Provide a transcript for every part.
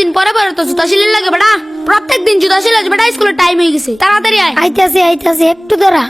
দিন পরে পরে তো জুতা সিলাই লাগে বেটা। প্রত্যেক দিন জুতা সিলাই বেটা স্কুলের টাইম হয়ে গেছে। তাড়াতাড়ি আয়। আইতাছি আইতাছি একটু ধরা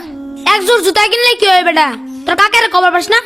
এক জোর জুতা কিনলে কি হয় বেটা? তোর কাকের খবর পাস না?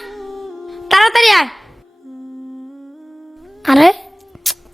তাড়াতাড়ি আয়। আরে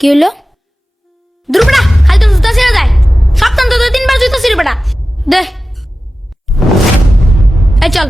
কি হলো? দূর বেটা খালি তোর জুতা ছিঁড়ে যায়। সপ্তাহ তো দুই তিনবার জুতা ছিঁড়ে বেটা। দে। এই চল।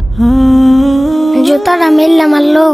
জুতাটা মিললে মারলো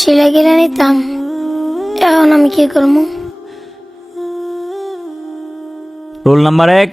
সেলাই কিনে নিতাম। এখন আমি কি করব রোল নাম্বার এক?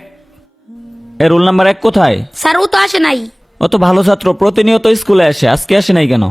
এ রোল নাম্বার এক কোথায়? স্যার ও তো আসে নাই। ও তো ভালো ছাত্র প্রতিনিয়ত স্কুলে আসে আজকে আসে নাই কেন?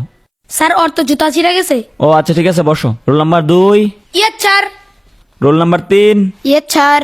স্যার ওর তো জুতা ছিঁড়ে গেছে। ও আচ্ছা ঠিক আছে বসো। রোল নাম্বার দুই? ইয়ে স্যার। রোল নাম্বার তিন? ইয়ে স্যার।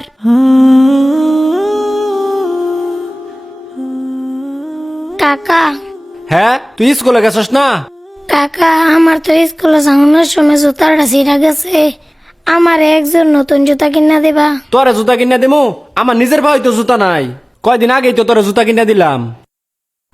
কাকা। হ্যাঁ তুই স্কুলে গেছস না? কাকা আমার তো স্কুলে যাওয়ানোর সময় জুতাটা ছিঁড়া গেছে। আমার একজন নতুন জুতা কিনা দেবা? তোরে জুতা কিনা দিমু? আমার নিজের ভাই তো জুতা নাই। কয়দিন আগেই তো তোরে জুতা কিনা দিলাম।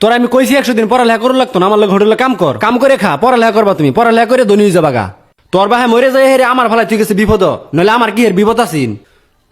তোরা আমি কইছি একশো দিন পড়ালেখা করু লাগতো না আমার লোক হোটেলে কাম কর। কাম করে খা পড়ালেখা করবা তুমি পড়ালেখা করে ধনী যাবা গা তোর বাহে মরে যায় হেরে আমার ভালাই ঠিক আছে বিপদ নইলে আমার কি এর বিপদ আছিন?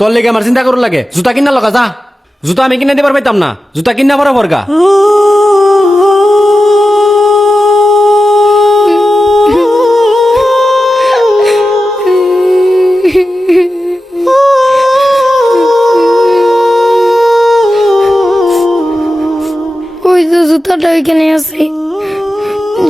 তোর লেগে আমার চিন্তা করু লাগে। জুতা কিনা লগা যা। জুতা আমি কিনে দিবার পাইতাম না জুতা কিনা বরাবর গা। ওই তো জুতাটা ওইখানে আছে।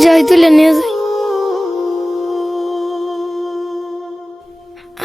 যাই তুলে নিয়ে যাই।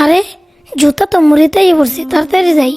আরে, জুতা তো মুড়িতেই পড়ছে, তাড়াতাড়ি যাই।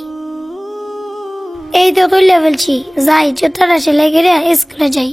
এই তো তুলে ফেলছি, যাই, জুতাটা সেলাই করে স্কুলে যাই।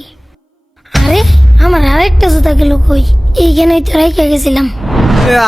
আরে, আমার আরেকটা জুতা গেল কই? এইখানেই তো রেখে গেছিলাম।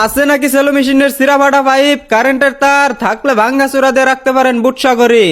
আছে নাকি সেলো মেশিনের সিরা ফাটা পাইপ? কারেন্টের তার, থাকলে ভাঙ্গা চূড়া দিয়ে রাখতে পারেন বুটসা করে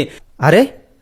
আরে,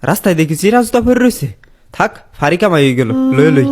রাস্তায় দেখি চিরা জুতা ফের রয়েছে। থাক ফারিকা মাই হয়ে গেল। লই লই।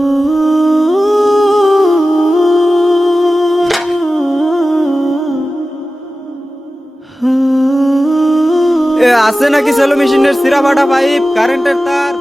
এ, আছে নাকি সেলো মেশিনের সিরা ফাটা পাইপ? কারেন্টের তার।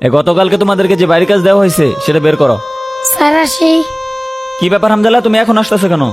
এ গতকালকে তোমাদেরকে যে বাড়ির কাজ দেওয়া হয়েছে সেটা বের করো। স্যার আসি। কি ব্যাপার হামদালা তুমি এখন আসতেছো কেন?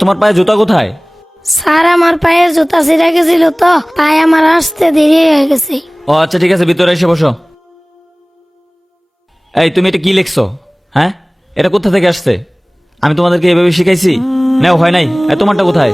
তোমার পায়ে জুতা কোথায়? স্যার আমার পায়ের জুতা ছিঁড়ে গেছিল তো পায়ে আমার আসতে দেরি হয়ে গেছে। ও আচ্ছা ঠিক আছে ভিতরে এসে বসো। এই তুমি এটা কি লিখছো? হ্যাঁ? এটা কোথা থেকে আসছে? আমি তোমাদেরকে এভাবে শিখাইছি? না হয় নাই। তোমারটা কোথায়?